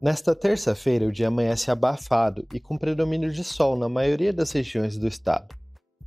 Nesta terça-feira, o dia amanhece abafado e com predomínio de sol na maioria das regiões do estado.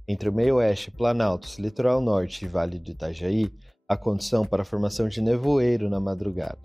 Entre o meio-oeste, Planaltos, Litoral Norte e Vale do Itajaí, há condição para a formação de nevoeiro na madrugada.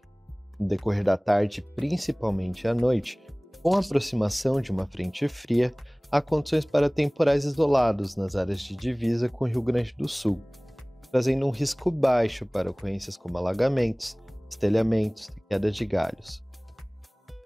No decorrer da tarde, principalmente à noite, com a aproximação de uma frente fria, há condições para temporais isolados nas áreas de divisa com o Rio Grande do Sul, trazendo um risco baixo para ocorrências como alagamentos, estelhamentos e queda de galhos.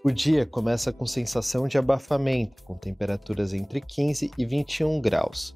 O dia começa com sensação de abafamento, com temperaturas entre 15 e 21 graus.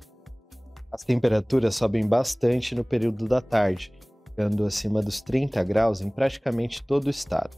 As temperaturas sobem bastante no período da tarde, ficando acima dos 30 graus em praticamente todo o estado.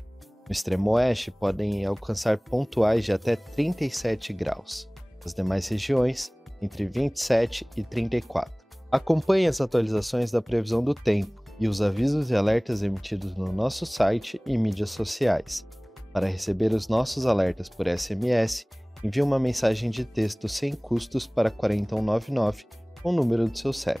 No extremo oeste, podem alcançar pontuais de até 37 graus. Nas demais regiões, entre 27 e 34. Acompanhe as atualizações da previsão do tempo e os avisos e alertas emitidos no nosso site e mídias sociais. Para receber os nossos alertas por SMS, envie uma mensagem de texto sem custos para 4199 com o número do seu CEP.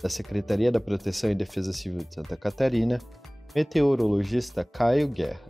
Da Secretaria da Proteção e Defesa Civil de Santa Catarina, meteorologista Caio Guerra.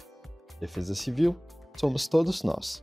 Defesa Civil, somos todos nós.